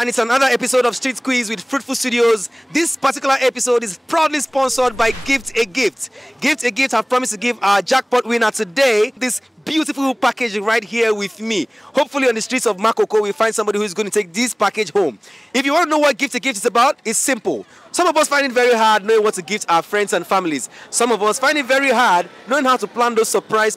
and it's another episode of Streetz Quiz with Fruitful Studios. This particular episode is proudly sponsored by Gift a Gift. Gift a Gift have promised to give our jackpot winner today this beautiful package right here with me. Hopefully, on the streets of Makoko, we find somebody who's going to take this package home. If you want to know what Gift a Gift is about, it's simple. Some of us find it very hard knowing what to gift our friends and families. Some of us find it very hard knowing how to plan those surprise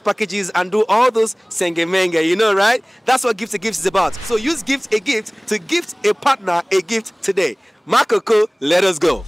packages and do all those sengemenge, you know, right? That's what Gift a Gift is about. So use Gift a Gift to gift a partner a gift today. Makoko, let us go.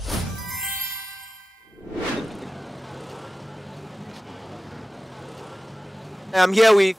I'm here with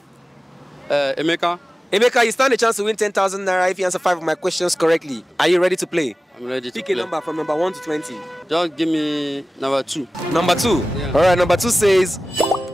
Uh, Emeka, Emeka. You stand a chance to win 10,000 naira if you answer five of my questions correctly. Are you ready to play? I'm ready to play. Pick a number from number one to 20. Just give me number two. Number two. Yeah. All right, number two says,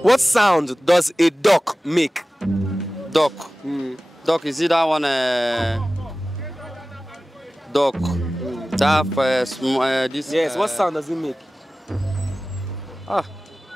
What sound does a duck make? Duck. Duck, is it that one? Uh, duck. That uh, uh, this. Yes, what uh, sound does it make? Ah,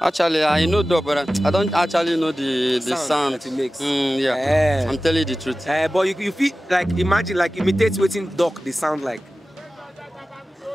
actually, I know duck, but I- don't actually know the the Sound sound. that it makes. Mm, yeah. Eh. I'm telling you the truth. Uh, but you, you feel like, imagine, like, imitate waiting duck they sound like.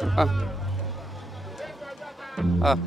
Ah. Ah.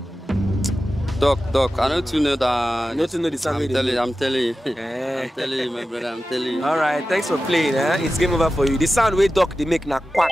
Duck, duck. I don't too know that. You don't too know the sound I'm telling, make. I'm telling you. Eh. I'm telling you, my brother. I'm telling you. All right, thanks for playing. Eh? It's game over for you. The sound way duck they make na quack,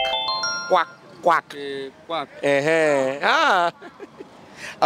quack, quack. Eh, quack. Uh-huh. Ah.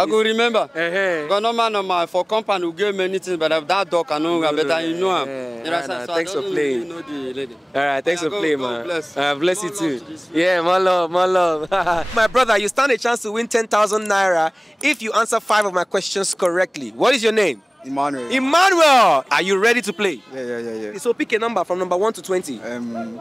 I go remember. Uh-huh. Because normal, normal, for company, we get many things, but if that dog, I know, No, better you know him. yeah. You know, so- so thanks for playing. really know the lady. All right, thanks for playing, man. bless. Uh, bless you too. Yeah, more love, more love. my brother, you stand a chance to win 10,000 naira if you answer five of my questions correctly. What is your name? Emmanuel. Emmanuel. Are you ready to play? yeah, yeah, yeah, yeah. So pick a number from number one to 20. Um,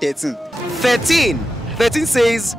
13. 13. 13 says,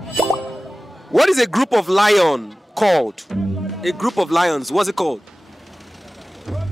What is a group of lion called? A group of lions. What's it called?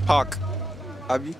Park. Abi?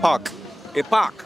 Park. A park.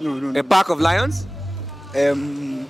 No, no, A park of lions? Um,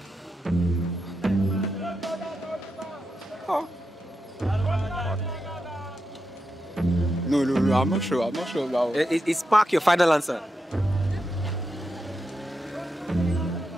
no, no, no. I'm not sure. I'm not sure about. I- Is park your final answer?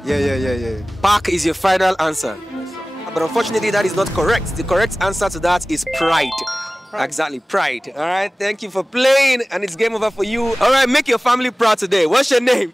Yeah, yeah, yeah, yeah. Park is your final answer. But unfortunately, that is not correct. The correct answer to that is pride. Exactly, pride. All right, thank you for playing, and it's game over for you. All right, make your family proud today. What's your name?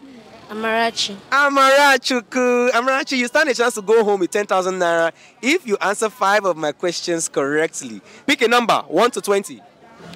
Amarachi. Amarachuku. Amarachi, you stand a chance to go home with 10,000 naira if you answer five of my questions correctly. Pick a number, 1 to 20.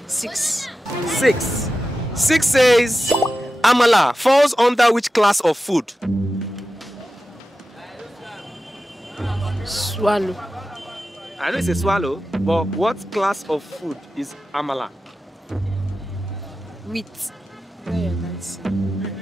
Six. 6. 6 says, Amala falls under which class of food? Swallow. I know it's a swallow, but what class of food is Amala? Wheat. Very nice.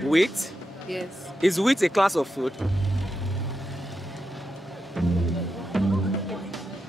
Wheat? Yes. Is wheat a class of food?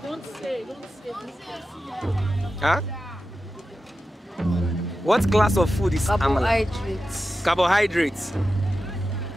Don't say, don't say. Huh? What class of food is Amala? Carbohydrates. Carbohydrates.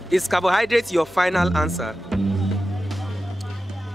Is carbohydrate your final answer?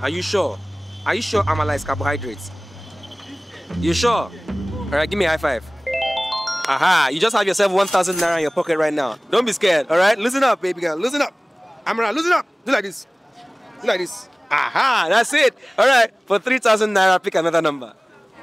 Are you sure? Are you sure Amala is carbohydrates? You sure? Alright, give me a high five. Aha, you just have yourself 1,000 naira in your pocket right now. Don't be scared, alright? Listen up, baby girl. Listen up. Amala, listen up. Do like this. Do like this. Aha, that's it. Alright, for 3,000 naira, pick another number.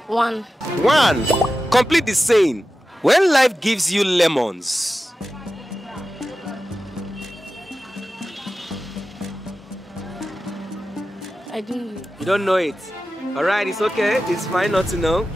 One. One, complete the saying. When life gives you lemons, I didn't. you don't know it. All right, it's okay. It's fine not to know.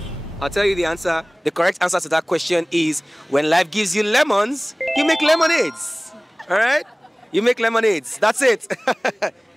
I'll tell you the answer. The correct answer to that question is when life gives you lemons, you make lemonades. All right? You make lemonades. That's it. All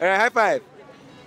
right, high five.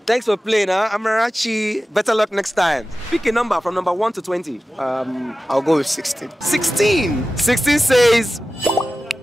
Thanks for playing, huh? Amarachi. Better luck next time. Pick a number from number 1 to 20. Um, I'll go with 16. 16. 16 says,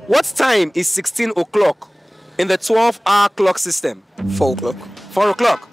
What time is 16 o'clock in the 12 hour clock system? 4 o'clock. 4 o'clock.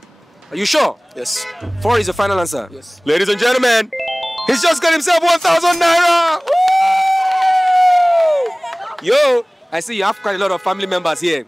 Are you sure? Yes. 4 is the final answer? Yes. Ladies and gentlemen, he's just got himself 1,000 naira. Woo! Yo, I see you have quite a lot of family members here.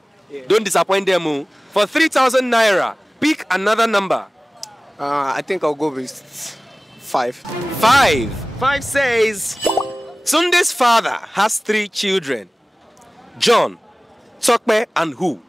Don't disappoint them. oh. For 3,000 naira, pick another number. Uh, I think I'll go with 5. Five. Five says Tunde's father has three children John, Tokpe, and who?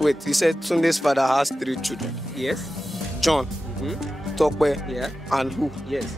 Wait, you said Tunde's father has three children. Yes. John, Mm-hmm. Tokwe, Yeah. and who? Yes.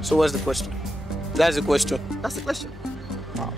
So what's the question? That's the question. That's the question. Wow.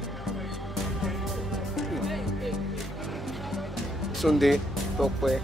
Tunde, Tokwe,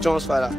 John's father.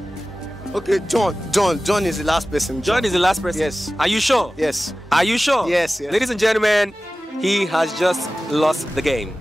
Okay, John. John. John is the last person. John is the last person. Yes. Are you sure? Yes. Are you sure? Yes, yes. Ladies and gentlemen, he has just lost the game.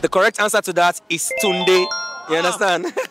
The correct answer to that is Tunde. You understand?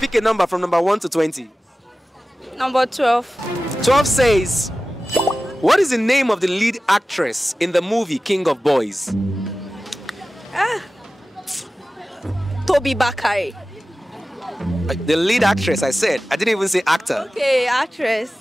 Pick a number from number 1 to 20. Number 12. 12 says, What is the name of the lead actress in the movie King of Boys? Ah. Toby Bakari. Uh, The lead actress, I said. I didn't even say actor. Okay, actress.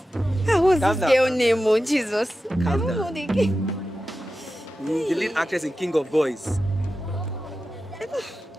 Ah, What's Calm this girl name? Oh, Jesus. I don't down. know the game. The lead actress in King of Boys.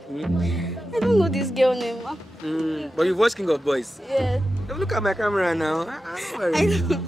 I don't know this girl name. ah. Mm, but you've watched King of Boys. Yeah. Look at my camera now. Ah, ah. I don't,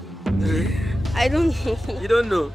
I don't know. You don't know.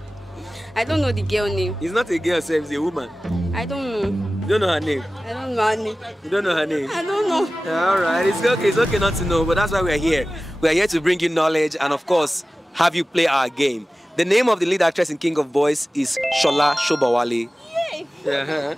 I don't know the girl name. It's not a girl, sir, it's a woman. I don't know. You don't know her name. I don't know her name. You don't know her name. I don't know. All right, it's okay. It's okay not to know, but that's why we're here. We're here to bring you knowledge and, of course, have you play our game. The name of the lead actress in King of Boys is Sola Sobowale. Yay. Uh-huh.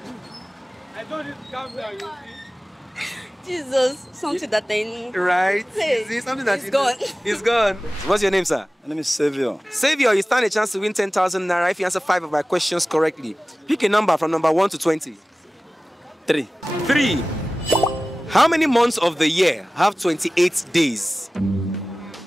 Jesus. Something that I know. Right? Hey, Is it something that it's you know? gone. It's gone. What's your name, sir? My name is Savior. Savior, you stand a chance to win 10,000 naira if you answer five of my questions correctly. Pick a number from number 1 to 20. Three. 3. How many months of the year have 28 days?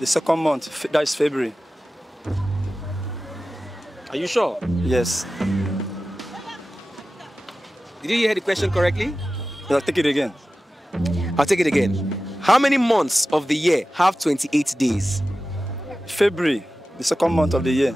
The second month, that is February. Are you sure? Yes. Did you hear the question correctly? I'll take it again. I'll take it again. How many months of the year have 28 days? February, the second month of the year.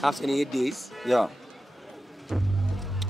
Have 28 days. Yeah.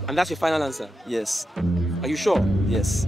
And that's your final answer. Yes. Are you sure? Yes.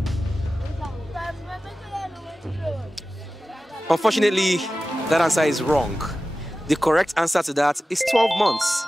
Unfortunately, that answer is wrong. The correct answer to that is 12 months.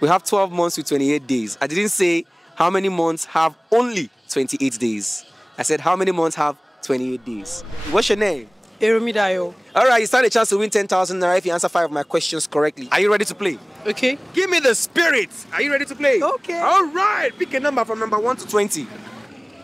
We have 12 months with 28 days. I didn't say how many months have only 28 days. I said how many months have 28 days. What's your name? Eromidayo. All right, you stand a chance to win 10,000 naira if you answer five of my questions correctly. Are you ready to play? Okay. Give me the spirit. Are you ready to play? Okay. All right, pick a number from number 1 to 20.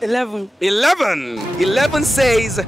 11. 11. 11 says,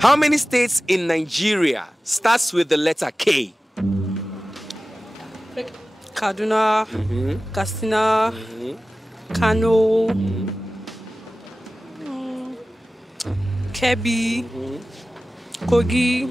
How many states in Nigeria starts with the letter K? Kaduna. Mm-hmm. Katsina. Mm-hmm. Kano. mm, Kebbi. Kogi.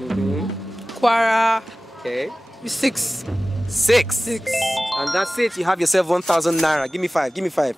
Kwara. Okay. Six. Six. Six. And that's it. You have yourself 1,000 naira. Give me five. Give me five.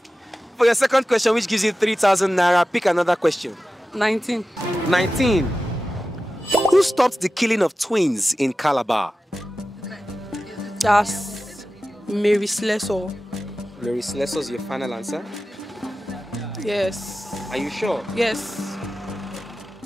For your second question, which gives you 3,000 naira, pick another question. 19. 19. Who stopped the killing of twins in Calabar? That's Mary Slessor. Mary Slessor's your final answer. Yes. Are you sure? Yes.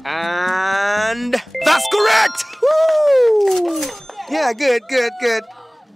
And that's correct! Woo! Yeah, good, good, good.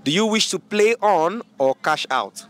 Do you wish to play on or cash out?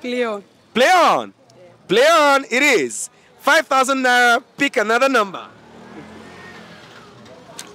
Play on. Play on! Play on, it is. 5,000 naira, pick another number.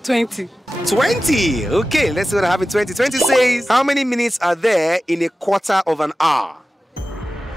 20. 20. Okay, let's see what I have in 20. 20 says, How many minutes are there in a quarter of an hour?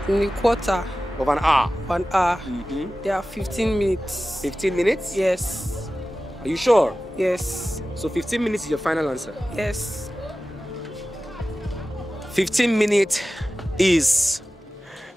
In a quarter. Of an hour. One hour. Mm-hmm. There are 15 minutes. 15 minutes? Yes. Are you sure? Yes. So 15 minutes is your final answer. Yes. 15 minutes is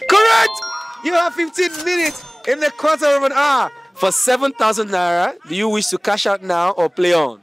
correct. You have 15 minutes in the quarter of an hour. For 7,000 naira, do you wish to cash out now or play on?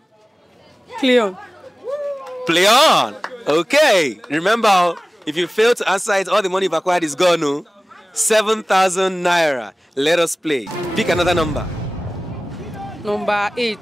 Play on. Play on. Okay. Remember, if you fail to answer it, all the money you've acquired is gone. No? 7,000 naira. Let us play. Pick another number. Number 8.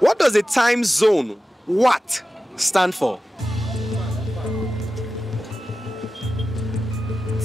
What does the time zone what stand for?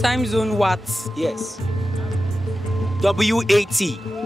Time zone what? Yes. WAT.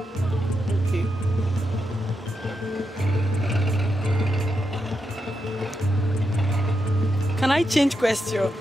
Can I change question?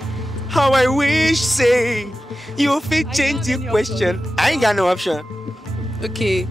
How I wish, say, you fit change the question. I ain't got no option. Okay.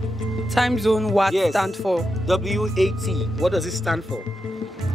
Time zone what Yes. stand for? WAT. What does it stand for?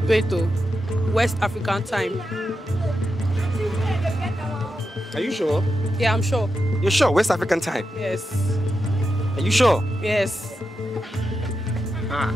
Wait oh. West African time. Are you sure? Yeah, I'm sure. You're sure? West African time. Yes. Are you sure? Yes. Ah.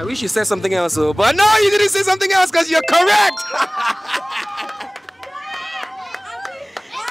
I wish you said something else, oh, but no, you didn't say something else because you're correct.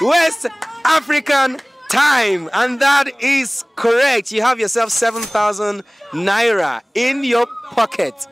West African time, and that is correct. You have yourself 7,000 naira in your pocket.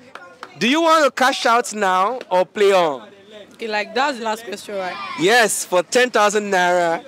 Do you want to cash out now or play on? Okay, like that's the last question, right? Yes, for 10,000 naira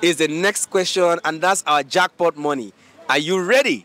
is the next question, and that's our jackpot money. Are you ready?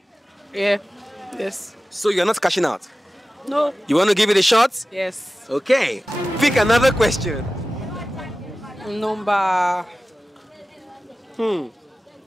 Yeah. Yes. So you're not cashing out. No. You want to give it a shot? Yes. Okay. Pick another question. Number Hmm.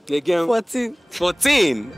Again. 14. 14.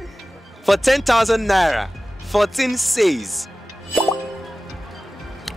For 10,000 naira. 14 says,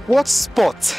What sport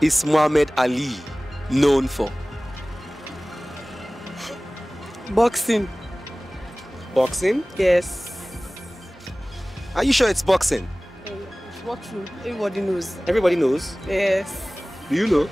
is Muhammad Ali known for? Boxing. Boxing? Yes. Are you sure it's boxing? It's boxing. Everybody knows. Everybody knows. Yes. Do you know?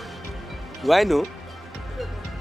Do I know?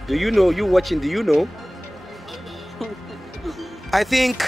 Do you know? You watching, do you know? I think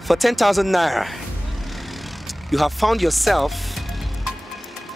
for 10,000 naira, you have found yourself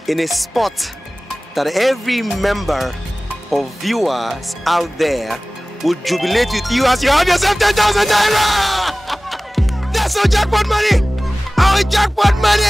in a spot that every member of viewers out there would jubilate with you as you have yourself 10,000 naira! That's our jackpot money! Our jackpot money!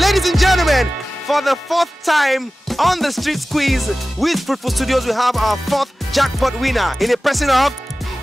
Ladies and gentlemen, for the fourth time on the Streetz Quiz with Fruitful Studios, we have our fourth jackpot winner in a person of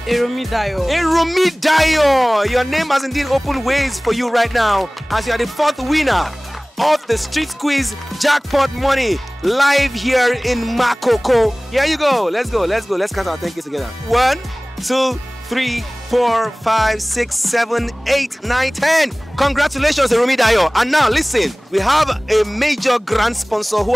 Eromi Dayo. Erumi Dayo. Your name has indeed opened ways for you right now as you are the fourth winner of the Streetz Quiz jackpot money live here in Makoko. Here you go. Let's go. Let's go. Let's count our thank yous together. One, two, three, four, five, six, seven, eight, nine, ten. Congratulations, Erumi Dayo. And now listen, we have a major grand sponsor who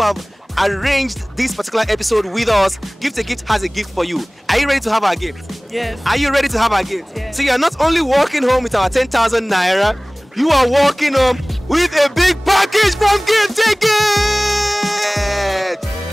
have arranged this particular episode with us. Gift a Gift has a gift for you. Are you ready to have our gift? Yes. Are you ready to have our gift? Yes. So you are not only walking home with our 10,000 naira, you are walking home with a big package from Gift a Gift.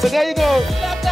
So there you go.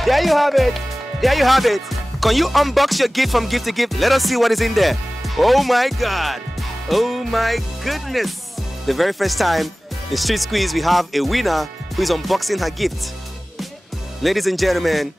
There you have it. There you have it. Can you unbox your gift from Gift a Gift? Let us see what is in there. Oh my God. Oh my goodness. The very first time in Streetz Quiz, we have a winner who is unboxing her gift ladies and gentlemen.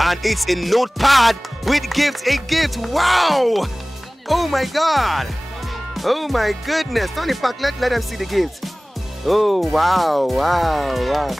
And it's a notepad with gift, a gift. Wow! Oh my God! Oh my goodness! Tony Park, let, let them see the gift. Oh wow, wow, wow.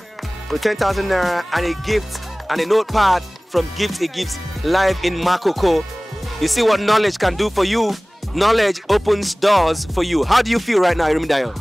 With 10,000 naira and a gift and a notepad from Gift a Gift live in Makoko. You see what knowledge can do for you? Knowledge opens doors for you. How do you feel right now, Irimidayo?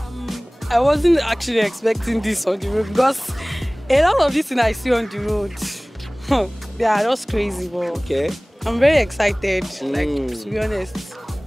I wasn't actually expecting this on the road because a lot of this thing I see on the road, they are just crazy. But Okay. I'm very excited. Like Mm. to be honest,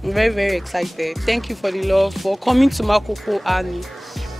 I'm very very excited. Thank you for the love for coming to Makoko and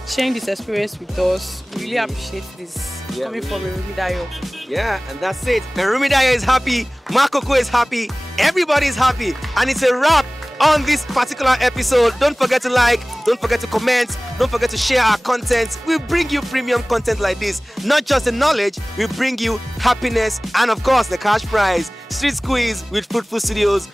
sharing this experience with us. We really appreciate this Yeah, coming from Erumidayo. Yeah, and that's it. Erumidaya is happy, Makoko is happy, everybody is happy, and it's a wrap on this particular episode. Don't forget to like, don't forget to comment, don't forget to share our content. We bring you premium content like this. Not just the knowledge, we bring you happiness and of course the cash prize. Streetz Quiz with Fruitful Studios.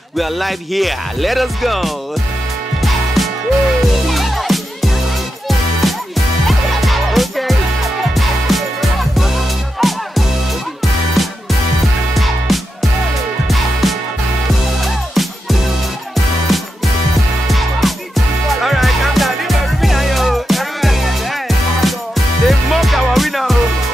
We are live here. Let us go.